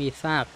มีซาก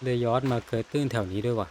เรือยอชต์มาเกยตื้นแถวนี้ด้วยว่ะ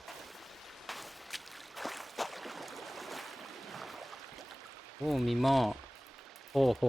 โอ้ มีหม้อ โอ้โห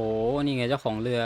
นี่ไงเจ้าของเรือ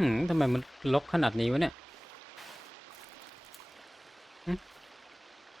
หือทำไมมันลกขนาดนี้วะเนี่ย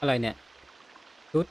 อะไรเนี่ยชุด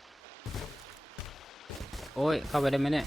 โอ้ย เข้าไปได้ไหมเนี่ย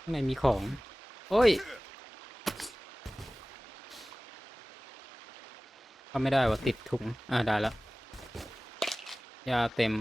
ข้างในมีของ โอ้ยเขาไม่ได้ว่าติดถุง อ่าได้แล้ว ยาเต็ม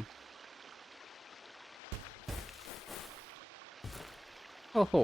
โอ้โห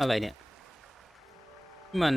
อะไรเนี่ย มัน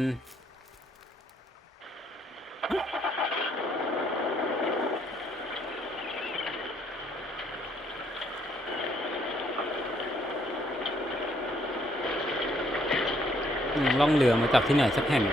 ล่องเรือมาจากที่ไหนสักแห่ง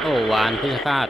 โอ้วานพิชคาต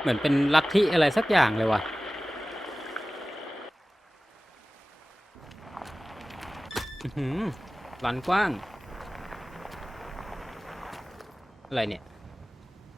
เหมือนเป็นลัทธิอะไรสักอย่างเลยว่ะ อื้อหือลานกว้าง อะไรเนี่ย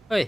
เฮ้ย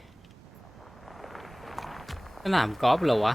สนามกอล์ฟเหรอวะ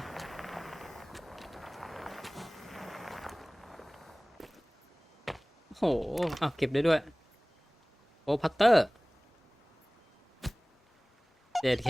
โหเอาเก็บได้ด้วย โอ้พัตเตอร์เจ็ดเค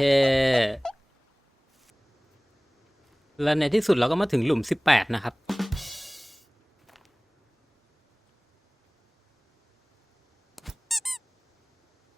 และในที่สุดเราก็มาถึงหลุม 18 นะครับ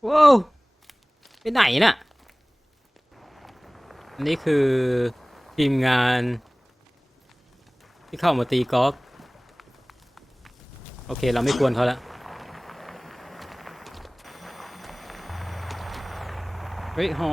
ว้าว ไปไหนน่ะ นนี้คือทีมงาน ที่เข้ามาตีกอล์ฟโอเค เราไม่กวนเขาแล้วเฮ้ย หอ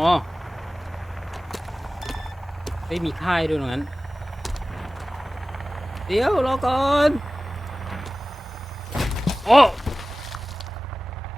เฮ้ย มีค่ายด้วยตรงนั้น เดี๋ยว รอก่อนโอ้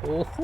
โอ้โห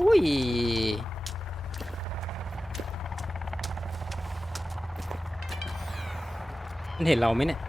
มันเห็นเราไหมเนี่ย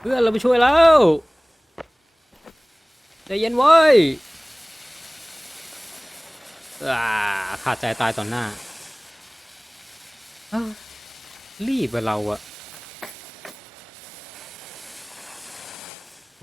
เพื่อนเราไปช่วยแล้วใจเย็นไว้ยขาดใจตายต่อหน้าารีบอะเราอะ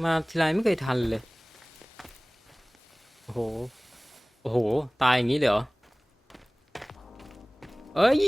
มาทีไรไม่เคยทันเลย โอ้โห โอ้โห ตายอย่างนี้เลยเหรอ เอ้ย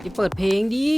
อย่าเปิดเพลงดิ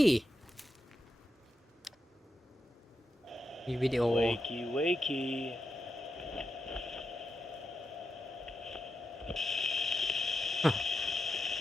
มีวิดีโอ Wakey, wakey.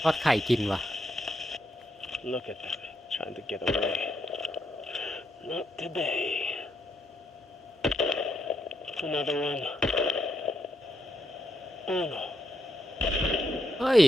ทอดไข่กินวะ Look at them, trying to get away. Not today. Another one. Uno, เฮ้ย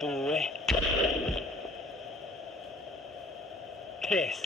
due, tres.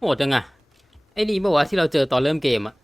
โหดจังอะไอ้นี่บอกว่าที่เราเจอตอนเริ่มเกมอะ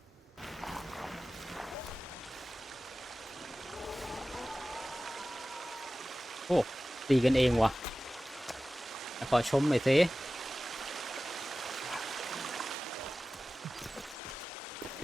โอ้ตีกันเองวะขอชมหน่อยสิ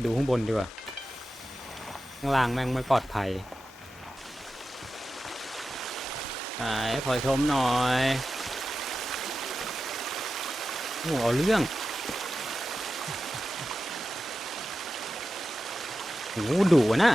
ดูข้างบนดีกว่า ข้างล่างแม่งไม่ปลอดภัย ไหนขอชมหน่อยโอ้โหเอาเรื่องโอ้โหดุนะ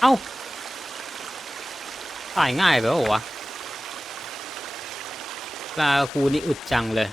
เอ้าตายง่ายไปวะวะปลาคูนี่อึดจังเลย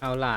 เอาล่ะ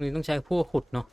นี่ต้องใช้พวกขุดเนาะ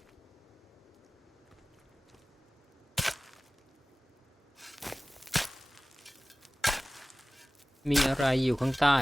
มีอะไรอยู่ข้างใต้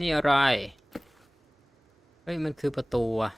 นี่อะไร เฮ้ย มันคือประตูอะ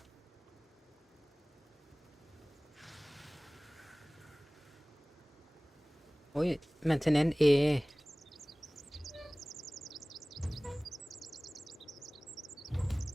โอ้ย maintenance A อ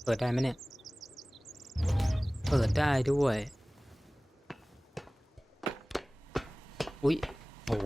เปิดได้ไหมเนี่ย เปิดได้ด้วย อุ๊ยโอ้โห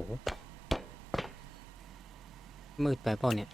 มืดไปเปล่าเนี่ย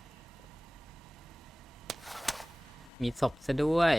มีศพซะด้วย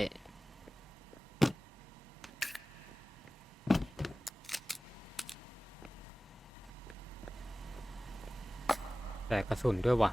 แต่กระสุนด้วยวะ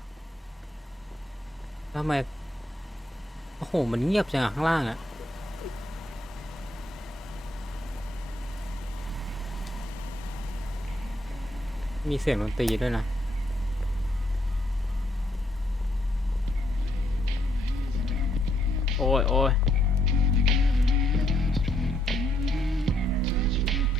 ทำไม โอ้โห มันเงียบจังอะข้างล่างอะ มีเสียงดนตรีด้วยนะ โอ้ยโอ้ย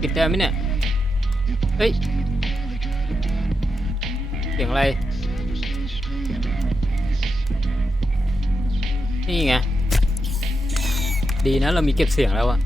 ปิดได้ไหมเนี่ย เฮ้ย เสียงอะไร นี่ไง ดีนะเรามีเก็บเสียงแล้วอะ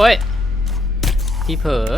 โอ้ย ที่เผลอ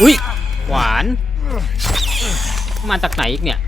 อุ้ย หวาน มาจากไหนอีกเนี่ย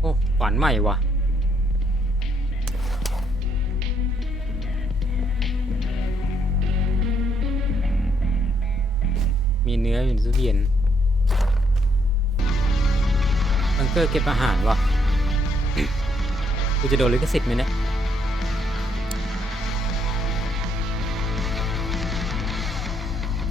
โอ้ หวานใหม่ว่ะ เนื้ออยู่ในตู้เย็นบังเกอร์เก็บอาหารวะกูจะโดนลิขสิทธิ์ไหมเนี่ย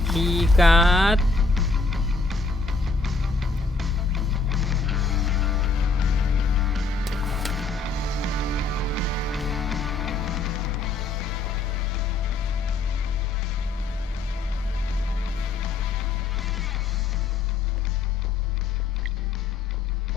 คีย์การ์ด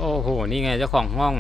อ้โห นี่ไงเจ้าของห้อง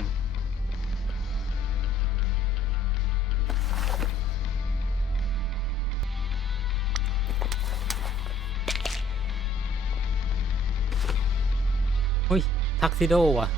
อุ้ย ทักซิโดว่ะ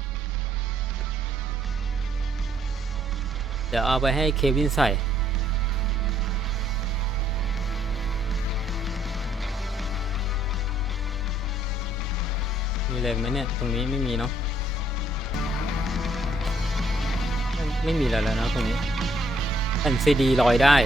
เดี๋ยวเอาไปให้เควินใส่มีเลยไหมเนี่ย ตรงนี้ไม่มีเนาะ ไม่มีอะไรแล้วนะตรงนี้แผ่นซีดีลอยได้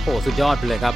โหสุดยอดไปเลยครับ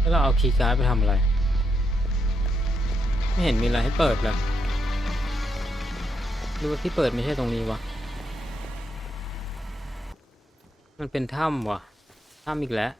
แล้วเราเอาคีย์การ์ดไปทำอะไร ไม่เห็นมีอะไรให้เปิดเลยหรือว่าที่เปิดไม่ใช่ตรงนี้วะ มันเป็นถ้ำว่ะ ถ้ำอีกแล้ว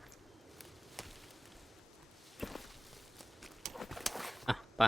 อะ ไป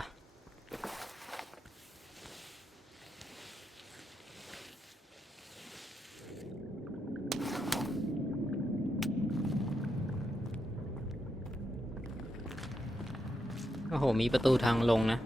โอ้โห มีประตูทางลงนะ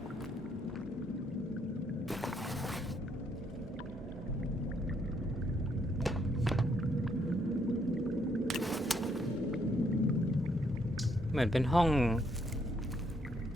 มือนเป็นห้อง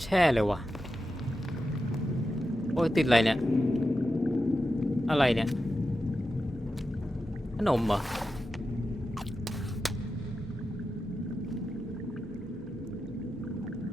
แช่เลยว่ะ โอ้ยติดอะไรเนี่ย อะไรเนี่ยขนมเหรอ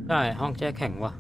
ใช่ห้องแช่แข็งว่ะ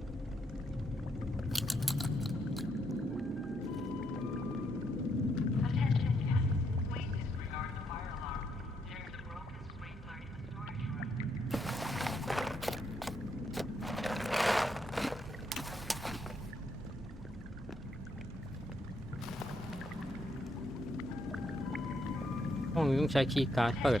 ใช้คีย์การ์ดเปิด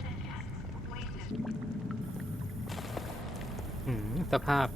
สภาพ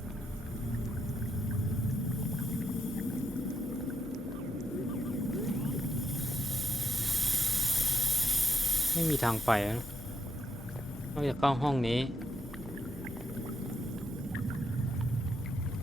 ไม่มีทางไปนะนอกจากเข้าห้องนี้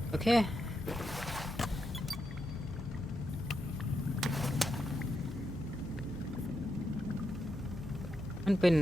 โอเคันเป็น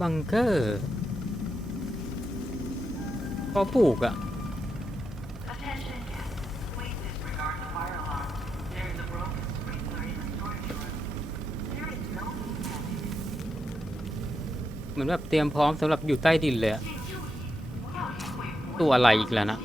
บังเกอร์พอปลูกอะ่ะ เหมือนแบบเตรียมพร้อมสำหรับอยู่ใต้ดินเลยตัวอะไรอีกแล้วนะ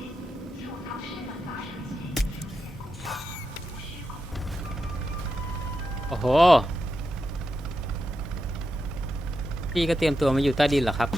โอ้โห พี่ก็เตรียมตัวมาอยู่ใต้ดินเหรอครับ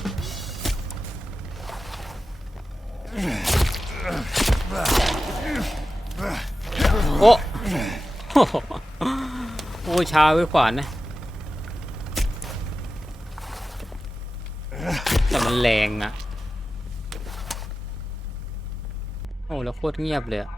โอ้โอ้โหโอ้ชาไว้ขวานนะ แต่มันแรงอะโอ้แล้วโคตรเงียบเลยอะ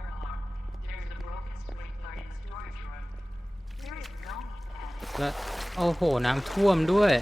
แล้วโอ้โห น้ำท่วมด้วย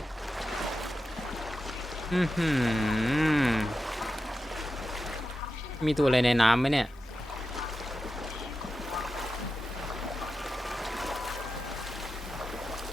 มีตัวอะไรในน้ำไหมเนี่ย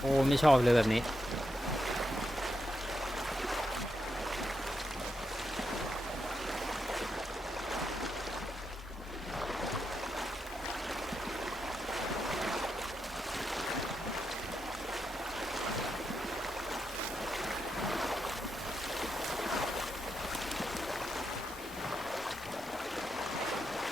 โอ้ ไม่ชอบเลยแบบนี้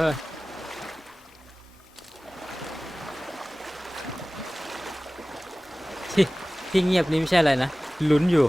อ้ยที่ที่เงียบนี่ไม่ใช่อะไรนะลุ้นอยู่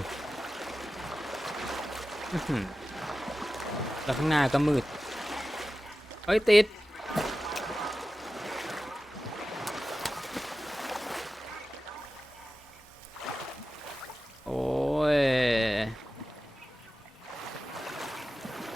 อื้อหือแล้วข้างหน้าก็มืดเฮ้ยติดโอ้ย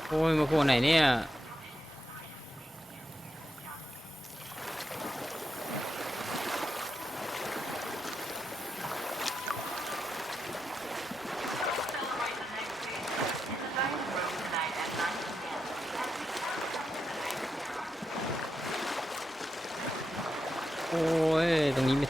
โอ้ยมาโผล่ไหนเนี่ย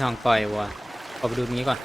องนี้มีทางไปว่ะขอไปดูตรงนี้ก่อน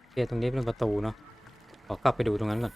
โอเคตรงนี้เป็นประตูเนาะ ขอกลับไปดูตรงนั้นก่อน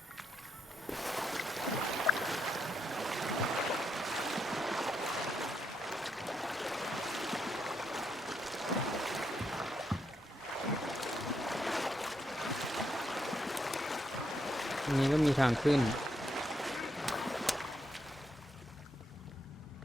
ตรงนี้ก็มีทาง ขึ้น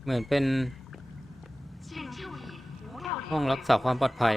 เหมือนเป็น ห้องรักษาความปลอดภัย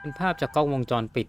เป็นภาพจากกล้องวงจรปิด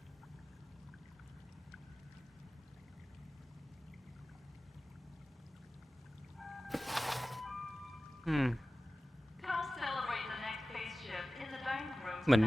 เหมือน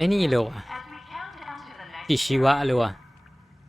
ไอ้นี่เลยวอะกิชิวะเลยวอะ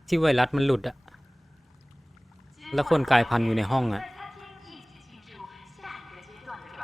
ที่ไวรัสมันหลุดอะแล้วคนกายพันธุ์อยู่ในห้องอะ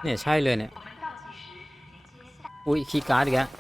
เนี่ยใช่เลยเนี่ย อุ้ยคีการ์ดอีกแล้ว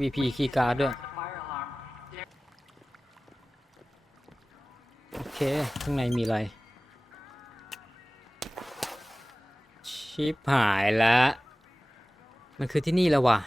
VP คีย์การ์ดด้วย โอเค ข้างในมีอะไร ชิปหายแล้ว มันคือที่นี่แล้วว่ะ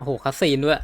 โอ้โหคาสซีนด้วย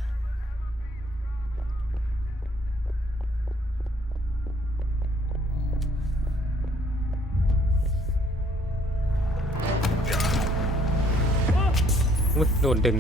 อุ๊ยโดนดึง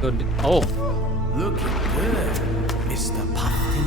โดนดึง โอ้ Looking good, Mr. Puffin.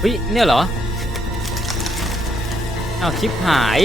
เฮ้ยเนี่ยเหรอ เอาชิปหาย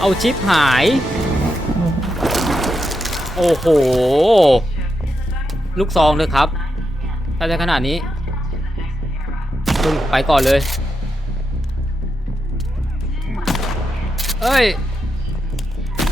เอาชิปหาย โอ้โห ลูกซองเลยครับ ถ้าจะขนาดนี้มึงไปก่อนเลย เอ้ย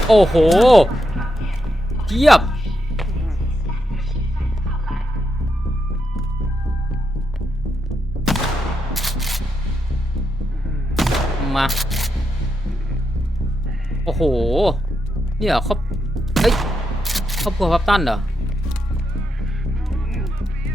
โอ้โหเทียบ มา โอ้โห เนี่ยเหรอครอบเฮ้ยครอบครัวพับตั้นเหรอ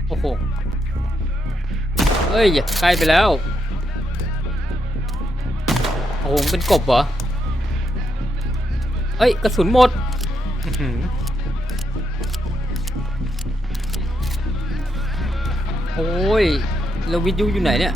โอ้โหเฮ้ยใกล้ไปแล้ว โอ้โห เป็นกบเหรอ เอ้ย กระสุนหมดโอ้ยแล้ววิทยุอยู่ไหนเนี่ย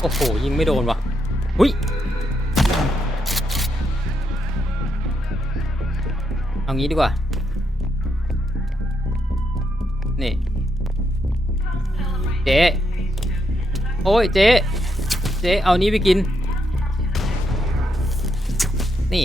โอ้โห ยิงไม่โดนว่ะหุย เอางี้ดีกว่า นี่เจ๊โอ้ยเจ๊เจ๊เอานี้ไปกิน นี่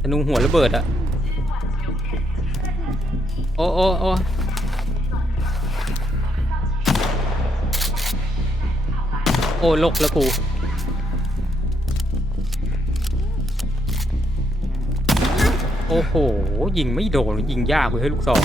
ธนูหัวระเบิดอะโอ้โอ้โอ้โอ้ลกแล้วกู โอ้โห ยิงไม่โดน ยิงยากเลยให้ยลูกซอง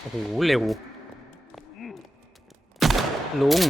โอ้โห เร็ว ลุง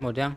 หมดยัง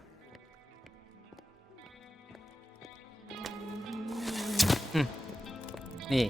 นี่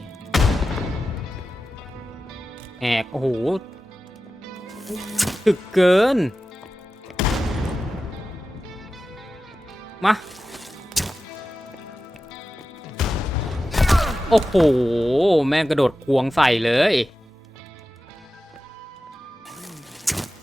แอกโอ้โห ตึกเกิน มา โอ้โห แม่งกระโดดควงใส่เลย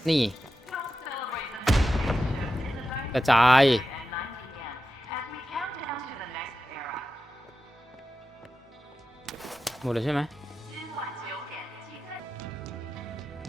นี่ กระจาย หมดเลยใช่ไหม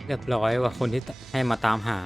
เรียบร้อยว่ะคนที่ให้มาตามหา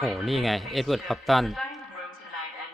โห นี่ไง เอ็ดเวิร์ดพับตัน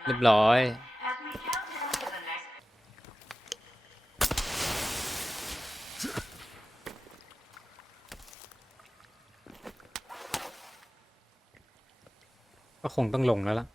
เรียบร้อย ก็คงต้องลงแล้วล่ะ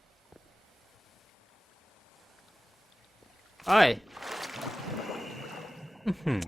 ไอ้ย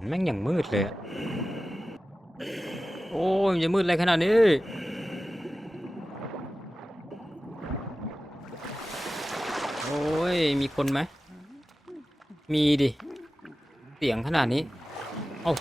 แม่งอย่างมืดเลย โอ้ยมันจะมืดอะไรขนาดนี้ โอ้ ย มีคนไหม มีดิ เสียงขนาดนี้ เอ้า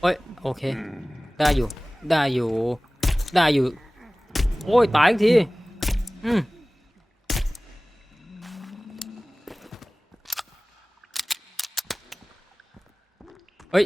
โอ้ย โอเค ได้อยู่ ได้อยู่ ได้อยู่ โอ้ย ตายอีกที อืมเฮ้ย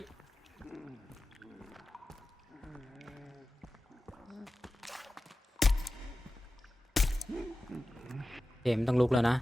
มต้องลุกแล้วนะ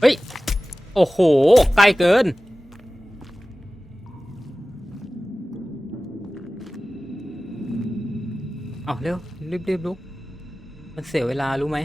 เฮ้ย โอ้โห ใกล้เกิน เอาเร็ว รีบรีบลุก มันเสียเวลารู้ไหม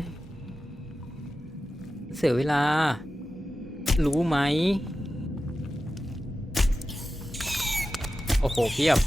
เสียเวลา รู้ไหม โอ้โหเพียบ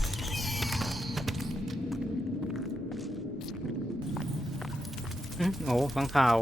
โอ้ฟังข่าว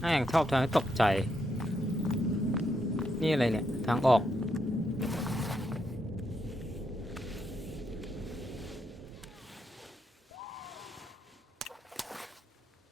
แม่งชอบทำให้ตกใจ นี่อะไรเนี่ย ทางออก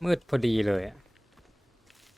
มืดพอดีเลย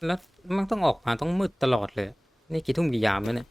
แล้วมันต้องออกมาต้องมืดตลอดเลย นี่กี่ทุ่มกี่ยามแล้วเนี่ย